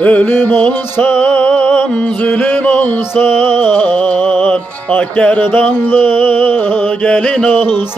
Ölüm olsan, zulüm olsan Ak gerdanlı gelin olsan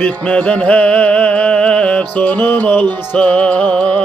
Bitmeden hep sonum olsan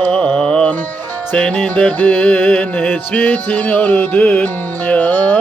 Senin derdin hiç bitmiyor dünya.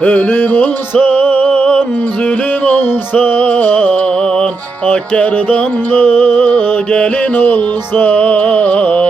Ölüm olsan, zulüm olsan Ak gerdanlı gelin olsan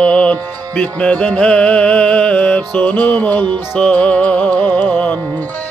Bitmeden hep sonum olsan.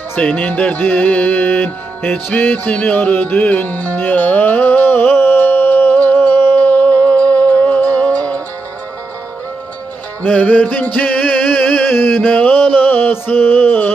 Senin derdin hiç bitmiyor dünya. Ne verdin ki ne alasın?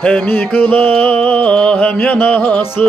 Hem yıkıla hem yanasın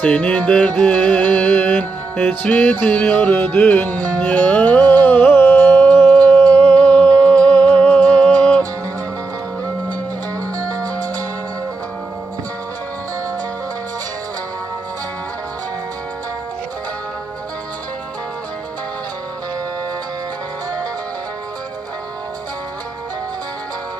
Senin derdin hiç bitmiyor dünya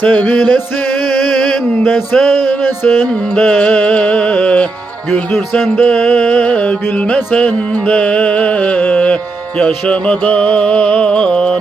Sevilesin de sevmesen de Güldürsen de gülmesen de Yaşamadan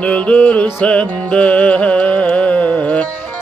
öldürsen de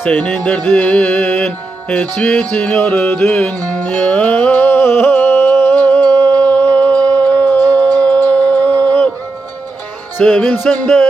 Senin derdin hiç bitmiyor dünya. Sevilsen de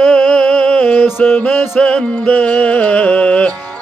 sevmesen de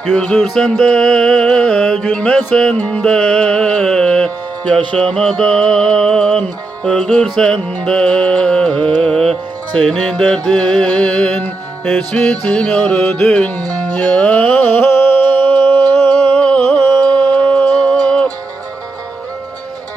Güldürsen de gülmesen de Yaşamadan öldürsen de Senin derdin hiç bitmiyor dünya.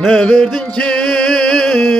Ne verdin ki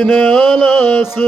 ne alasın?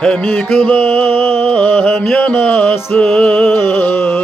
Hem yıkıla hem yanasın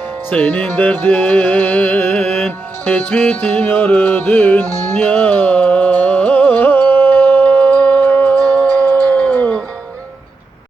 Senin derdin hiç bitmiyor dünya